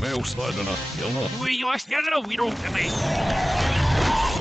Meustadana, jolla Ui, jos kerran virutta me.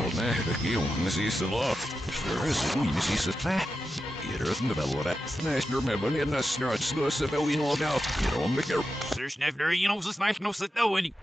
on nähdä kiunnisissä laa. Störres uimisissa pää. Irrötnä välora. Näisnör med bönjen näsnör att slösa på inåt. Irom mycket. There's never, you know, this knife no sit though any.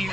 You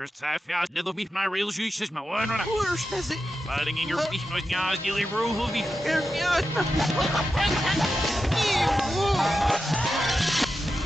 don't give a shot. There's one up. Uuspäivän stämää. There's half out. Little beef my real juice is my one on a Where's this? fighting in your beef noise. Guys, gilly rule, who be.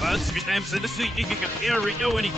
But it's time to the seat. You can hear it, no any.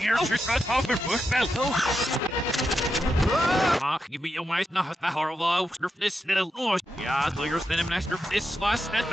Here's your cut off your bush bell. Mark, give me your mice, not the horrible. Snurf this little noise. Yeah, so you're sending me snurf this last net.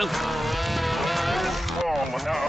Aika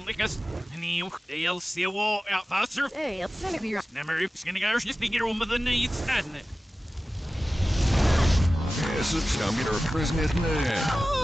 look us. New, they'll see a wall out faster. Hey, it's of your. Never if gonna go just begin on with the knees, hadn't it? Jessup ska bli president nä.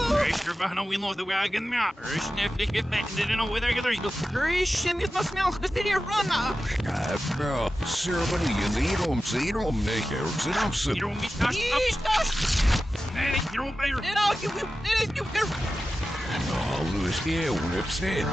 Röster var han vill låta vägen med. Rösten fick ett bättre än att vidare gå. Christian, it must smell the city runner. Ja, bra. Ceremonien irom sirom neker. Sidamsen. You don't miss that Yes, stuff. that's. Nej, you don't bear. It all you. It is you. Ja, Louis Geon uppsted.